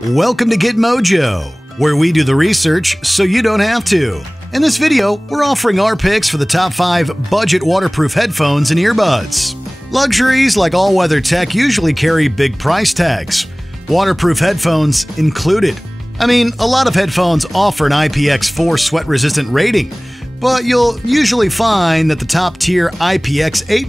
Welcome to Get Mojo, where we do the research so you don't have to. In this video, we're offering our picks for the top 5 budget waterproof headphones and earbuds. Luxuries like all weather tech usually carry big price tags, waterproof headphones included. I mean, a lot of headphones offer an IPX4 sweat resistant rating, but you'll usually find that the top tier IPX8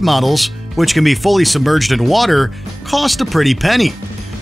models, which can be fully submerged in water, cost a pretty penny.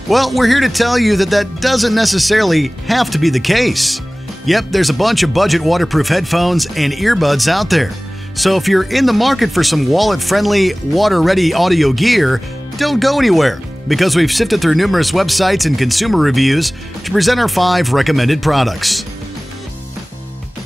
Well, we're here to tell you that that doesn't necessarily have to be the case. Yep, there's a bunch of budget waterproof headphones and earbuds out there. So if you're in the market for some wallet friendly, water ready audio gear, don't go anywhere because we've sifted through numerous websites and consumer reviews to present our five recommended products.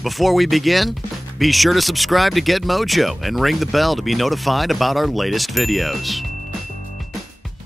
Before we begin, be sure to subscribe to Get Mojo and ring the bell to be notified about our latest videos.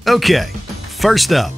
Okay, first up,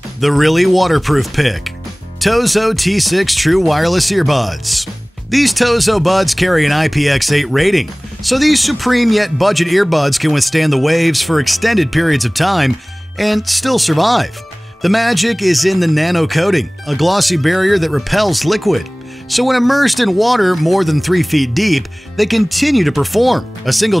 the really waterproof pick Tozo T6 True Wireless Earbuds. These Tozo buds carry an IPX8 rating, so these supreme yet budget earbuds can withstand the waves for extended periods of time and still survive. The magic is in the nano coating, a glossy barrier that repels liquid. So when immersed in water more than 3 feet deep, they continue to perform. A single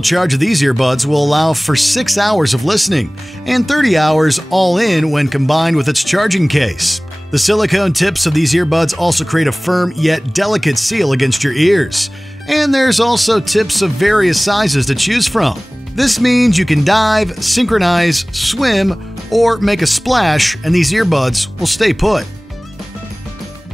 charge of these earbuds will allow for 6 hours of listening, and 30 hours all in when combined with its charging case. The silicone tips of these earbuds also create a firm yet delicate seal against your ears. And there's also tips of various sizes to choose from. This means you can dive, synchronize, swim, or make a splash, and these earbuds will stay put.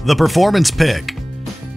The Performance Pick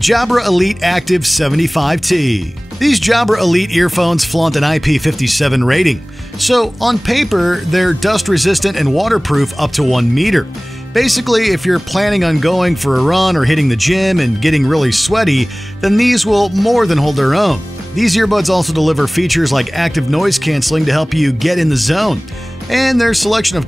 Jabra Elite Active 75T. These Jabra Elite earphones flaunt an IP57 rating, so on paper, they're dust resistant and waterproof up to 1 meter. Basically, if you're planning on going for a run or hitting the gym and getting really sweaty, then these will more than hold their own. These earbuds also deliver features like active noise canceling to help you get in the zone, and their selection of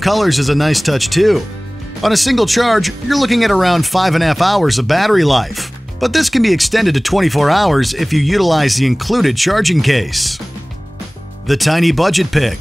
colors is a nice touch too. On a single charge, you're looking at around 5.5 hours of battery life, but this can be extended to 24 hours if you utilize the included charging case. The Tiny Budget Pick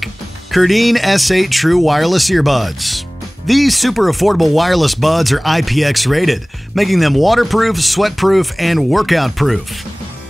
Kurdene S8 True Wireless Earbuds. These super affordable wireless buds are IPX rated, making them waterproof, sweatproof, and workout proof.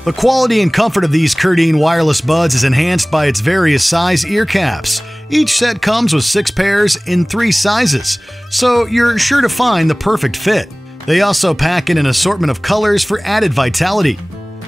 The quality and comfort of these Kurdene wireless buds is enhanced by its various size ear caps. Each set comes with six pairs in three sizes, so you're sure to find the perfect fit. They also pack in an assortment of colors for added vitality.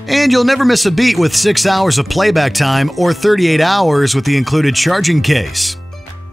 And you'll never miss a beat with 6 hours of playback time or 38 hours with the included charging case.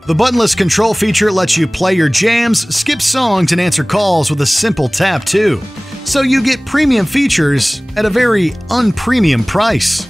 The buttonless control feature lets you play your jams, skip songs, and answer calls with a simple tap, too. So you get premium features at a very unpremium price.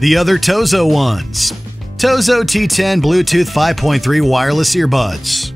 The other Tozo ones Tozo T10 Bluetooth 5.3 wireless earbuds.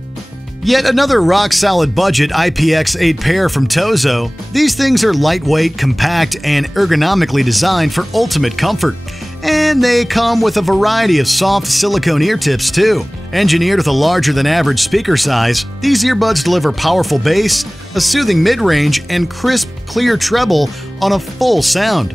Yet another rock solid budget IPX8 pair from Tozo. These things are lightweight, compact, and ergonomically designed for ultimate comfort. And they come with a variety of soft silicone ear tips too. Engineered with a larger than average speaker size, these earbuds deliver powerful bass, a soothing mid range, and crisp, clear treble on a full sound.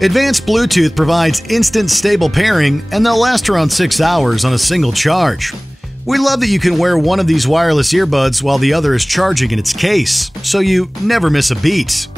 Advanced Bluetooth provides instant stable pairing, and they'll last around 6 hours on a single charge. We love that you can wear one of these wireless earbuds while the other is charging in its case, so you never miss a beat.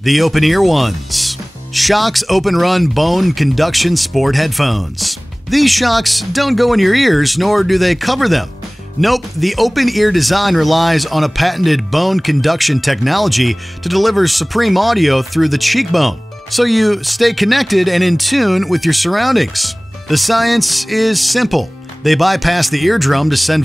The open ear ones. Shokz OpenRun Bone Conduction Sport Headphones. These Shokz don't go in your ears, nor do they cover them. Nope, the open ear design relies on a patented bone conduction technology to deliver supreme audio through the cheekbone, so you stay connected and in tune with your surroundings. The science is simple. They bypass the eardrum to send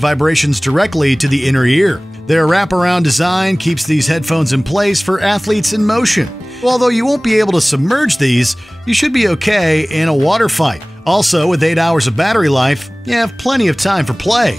vibrations directly to the inner ear. Their wraparound design keeps these headphones in place for athletes in motion. Although you won't be able to submerge these, you should be okay in a water fight. Also, with 8 hours of battery life, you have plenty of time for play.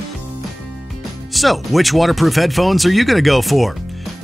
So, which waterproof headphones are you going to go for?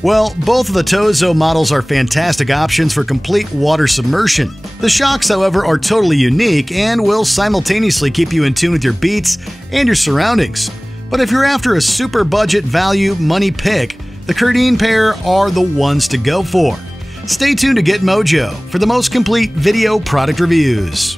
Well, both of the Tozo models are fantastic options for complete water submersion. The Shokz, however, are totally unique and will simultaneously keep you in tune with your beats and your surroundings. But if you're after a super budget value money pick, the Kurdene pair are the ones to go for. Stay tuned to Get Mojo for the most complete video product reviews.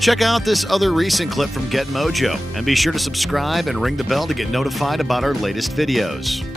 Check out this other recent clip from Get Mojo and be sure to subscribe and ring the bell to get notified about our latest videos.